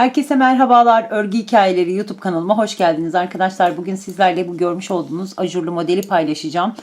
Herkese merhabalar. Örgü Hikayeleri YouTube kanalıma hoş geldiniz arkadaşlar. Bugün sizlerle bu görmüş olduğunuz ajurlu modeli paylaşacağım.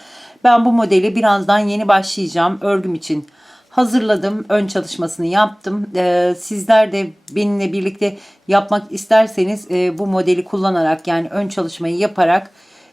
Ben bu modeli birazdan yeni başlayacağım. Örgüm için hazırladım. Ön çalışmasını yaptım. Ee, sizler de benimle birlikte yapmak isterseniz e, bu modeli kullanarak yani ön çalışmayı yaparak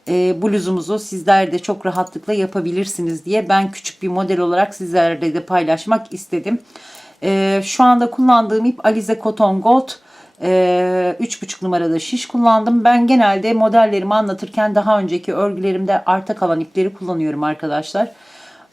e, bluzumuzu sizler de çok rahatlıkla yapabilirsiniz diye ben küçük bir model olarak sizlerle de paylaşmak istedim. E, şu anda kullandığım ip Alize Cotton Gold. Ee, 3,5 numarada şiş kullandım. Ben genelde modellerimi anlatırken daha önceki örgülerimde arta kalan ipleri kullanıyorum arkadaşlar.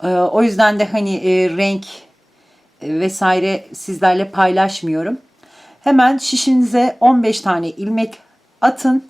Ee, o yüzden de hani e, renk e, vesaire sizlerle paylaşmıyorum. Hemen şişinize 15 tane ilmek atın.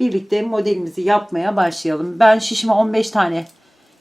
Birlikte modelimizi yapmaya başlayalım. Ben şişime 15 tane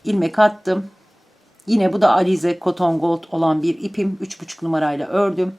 ilmek attım. Yine bu da Alize Cotton Gold olan bir ipim. 3,5 numarayla ördüm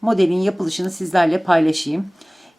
modelin yapılışını sizlerle paylaşayım.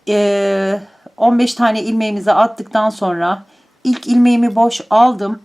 Ee, 15 tane ilmeğimizi attıktan sonra ilk ilmeğimi boş aldım.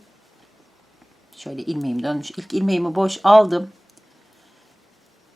Şöyle ilmeğim dönmüş. İlk ilmeğimi boş aldım.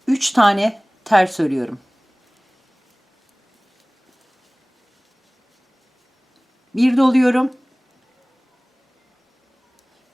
3 tane ters örüyorum. Bir doluyorum.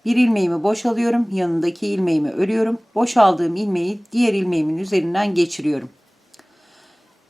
Bir ilmeğimi boş alıyorum. Yanındaki ilmeğimi örüyorum. Boş aldığım ilmeği diğer ilmeğimin üzerinden geçiriyorum.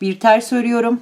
Bir ters örüyorum.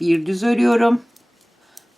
Bir düz örüyorum.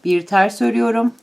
Bir ters örüyorum.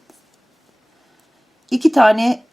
İki tane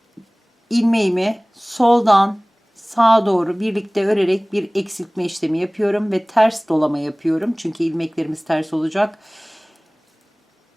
ilmeğimi soldan sağa doğru birlikte örerek bir eksiltme işlemi yapıyorum ve ters dolama yapıyorum. Çünkü ilmeklerimiz ters olacak.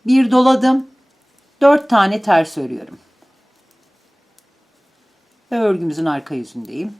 Bir doladım. Dört tane ters örüyorum. Ve örgümüzün arka yüzündeyim.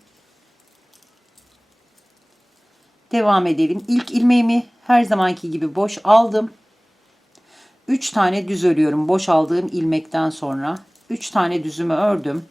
Devam edelim. İlk ilmeğimi her zamanki gibi boş aldım. 3 tane düz örüyorum boş aldığım ilmekten sonra. 3 tane düzümü ördüm.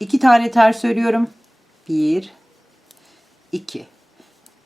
2 tane ters örüyorum. 1 2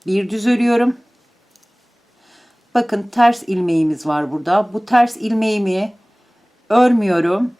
Bir düz örüyorum. Bakın ters ilmeğimiz var burada. Bu ters ilmeğimi örmüyorum.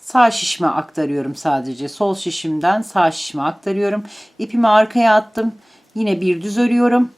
Sağ şişime aktarıyorum sadece. Sol şişimden sağ şişime aktarıyorum. İpimi arkaya attım. Yine bir düz örüyorum.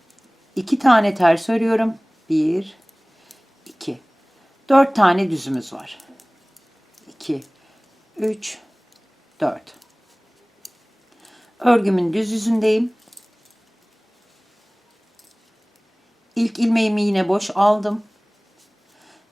iki tane ters örüyorum. Bir, iki. Dört tane düzümüz var. İki, üç, dört. Örgümün düz yüzündeyim. İlk ilmeğimi yine boş aldım.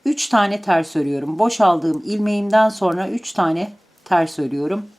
3 tane ters örüyorum. Boş aldığım ilmeğimden sonra 3 tane ters örüyorum.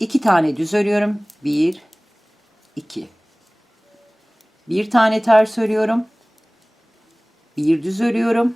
2 tane düz örüyorum. 1 2 bir tane ters örüyorum. Bir düz örüyorum.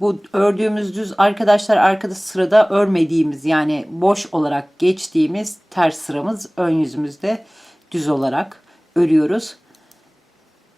Bu ördüğümüz düz arkadaşlar arkada sırada örmediğimiz yani boş olarak geçtiğimiz ters sıramız ön yüzümüzde düz olarak örüyoruz.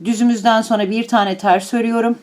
Düzümüzden sonra bir tane ters örüyorum.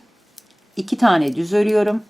iki tane düz örüyorum.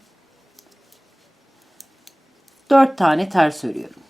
Dört tane ters örüyorum.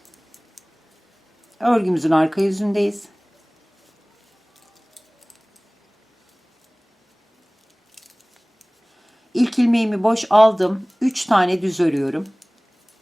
Örgümüzün arka yüzündeyiz. İlmeğimi boş aldım. 3 tane düz örüyorum.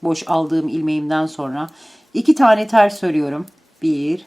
Boş aldığım ilmeğimden sonra. 2 tane ters örüyorum. 1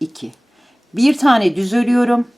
2 Bir tane düz örüyorum.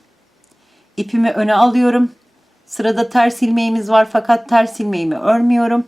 İpimi öne alıyorum. Sırada ters ilmeğimiz var fakat ters ilmeğimi örmüyorum.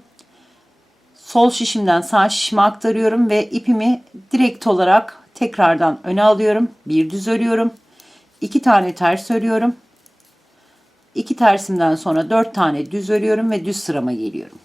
Sol şişimden sağ şişime aktarıyorum ve ipimi direkt olarak tekrardan öne alıyorum. Bir düz örüyorum. 2 tane ters örüyorum. İki tersimden sonra dört tane düz örüyorum ve düz sırama geliyorum.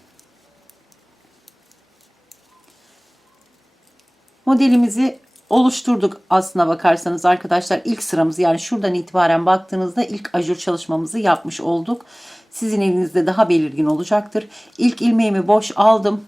Modelimizi oluşturduk aslına bakarsanız arkadaşlar ilk sıramız yani şuradan itibaren baktığınızda ilk ajur çalışmamızı yapmış olduk. Sizin elinizde daha belirgin olacaktır. İlk ilmeğimi boş aldım.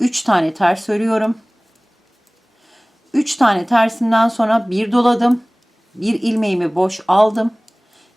3 tane ters örüyorum. 3 tane tersinden sonra bir doladım. Bir ilmeğimi boş aldım.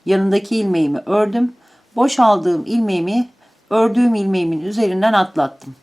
Yanındaki ilmeğimi ördüm. Boş aldığım ilmeğimi ördüğüm ilmeğimin üzerinden atlattım.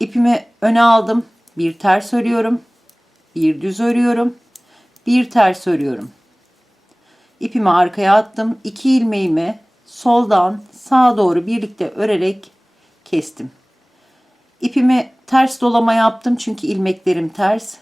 İpimi öne aldım. Bir ters örüyorum. Bir düz örüyorum. Bir ters örüyorum. İpimi arkaya attım. İki ilmeğimi soldan sağa doğru birlikte örerek kestim. İpimi ters dolama yaptım çünkü ilmeklerim ters.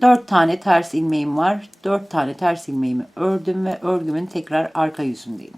4 tane ters ilmeğim var. 4 tane ters ilmeğimi ördüm ve örgümün tekrar arka yüzündeyim.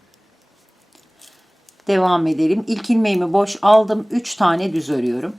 Devam edelim. İlk ilmeğimi boş aldım. 3 tane düz örüyorum.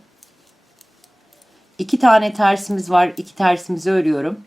2 tane tersimiz var. 2 tersimizi örüyorum.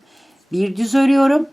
Bir düz örüyorum.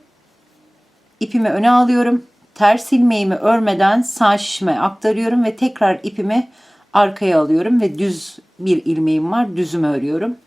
İpimi öne alıyorum. Ters ilmeğimi örmeden sağ şişime aktarıyorum ve tekrar ipimi arkaya alıyorum ve düz bir ilmeğim var. Düzümü örüyorum.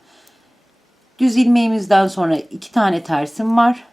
Düz ilmeğimizden sonra iki tane tersim var.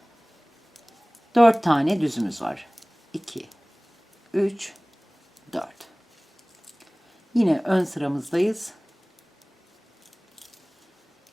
Dört tane düzümüz var. 2, 3, 4. Yine ön sıramızdayız.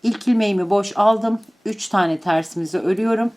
İlk ilmeğimi boş aldım. 3 tane tersimizi örüyorum.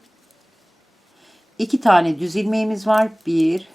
2 tane düz ilmeğimiz var. 1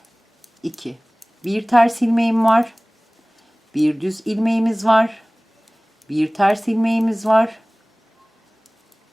2. Bir ters ilmeğim var. Bir düz ilmeğimiz var. Bir ters ilmeğimiz var.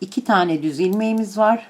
2 tane düz ilmeğimiz var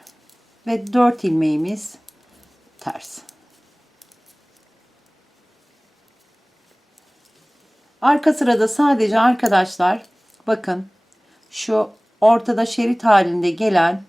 ve 4 ilmeğimiz ters. Arka sırada sadece arkadaşlar bakın şu ortada şerit halinde gelen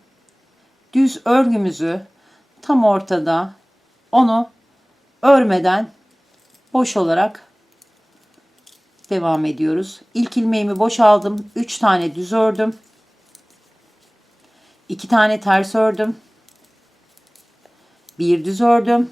düz örgümüzü tam ortada onu örmeden boş olarak devam ediyoruz. İlk ilmeğimi boş aldım. 3 tane düz ördüm. 2 tane ters ördüm. Bir düz ördüm.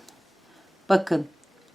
Bakın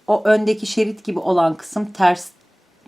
o öndeki şerit gibi olan kısım ters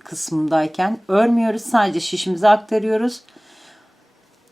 kısmındayken örmüyoruz. Sadece şişimize aktarıyoruz.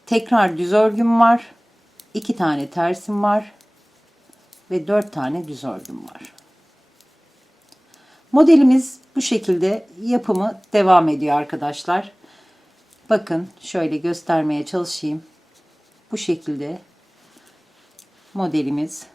Tekrar düz örgüm var. 2 tane tersim var. Ve 4 tane düz örgüm var. Modelimiz bu şekilde yapımı devam ediyor arkadaşlar. Bakın şöyle göstermeye çalışayım. Bu şekilde modelimiz.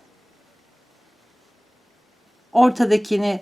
Ortadakini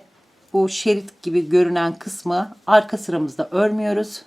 bu şerit gibi görünen kısmı arka sıramızda örmüyoruz.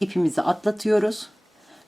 İpimizi atlatıyoruz.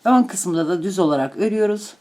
Ön kısımda da düz olarak örüyoruz.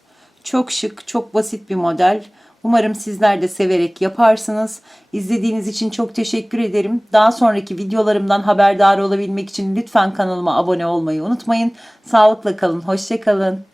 Çok şık, çok basit bir model. Umarım sizler de severek yaparsınız. İzlediğiniz için çok teşekkür ederim. Daha sonraki videolarımdan haberdar olabilmek için lütfen kanalıma abone olmayı unutmayın. Sağlıkla kalın, hoşçakalın.